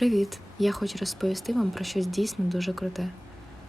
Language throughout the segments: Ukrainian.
Привіт! Я хочу розповісти вам про щось дійсно дуже круте,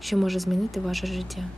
що може змінити ваше життя.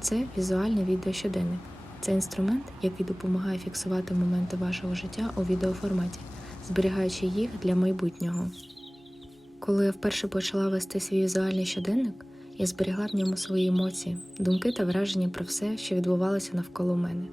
Це візуальний відеощоденник. Це інструмент, який допомагає фіксувати моменти вашого життя у відеоформаті, зберігаючи їх для майбутнього. Коли я вперше почала вести свій візуальний щоденник, я зберігла в ньому свої емоції, думки та враження про все, що відбувалося навколо мене.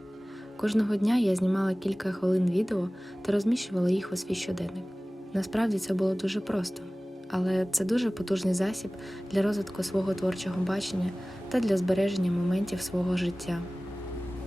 Кожного дня я знімала кілька хвилин відео та розміщувала їх у свій щоденник. Насправді це було дуже просто, але це дуже потужний засіб для розвитку свого творчого бачення та для збереження моментів свого життя.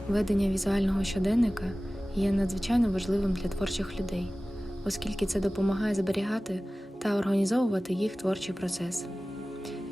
Ведення візуального щоденника є надзвичайно важливим для творчих людей, оскільки це допомагає зберігати та організовувати їх творчий процес.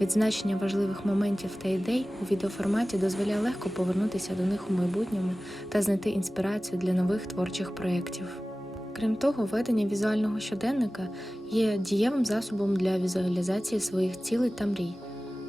Відзначення важливих моментів та ідей у відеоформаті дозволяє легко повернутися до них у майбутньому та знайти інспірацію для нових творчих проєктів. Крім того, ведення візуального щоденника є дієвим засобом для візуалізації своїх цілей та мрій.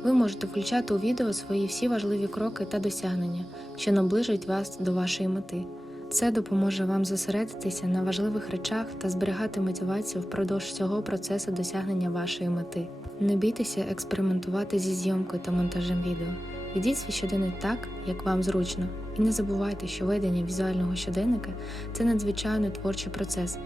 Ви можете включати у відео свої всі важливі кроки та досягнення, що наближують вас до вашої мети. Це допоможе вам зосередитися на важливих речах та зберігати мотивацію впродовж всього процесу досягнення вашої мети. Не бійтеся експериментувати зі зйомкою та монтажем відео. Ведіть свій щоденник так, як вам зручно, і не забувайте, що ведення візуального щоденника це надзвичайно творчий процес,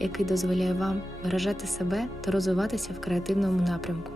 який дозволяє вам виражати себе та розвиватися в креативному напрямку.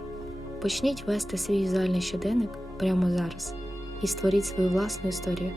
Почніть вести свій візуальний щоденник прямо зараз і створіть свою власну історію,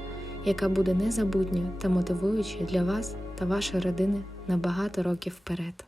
яка буде незабутньою та мотивуючою для вас та вашої родини на багато років вперед.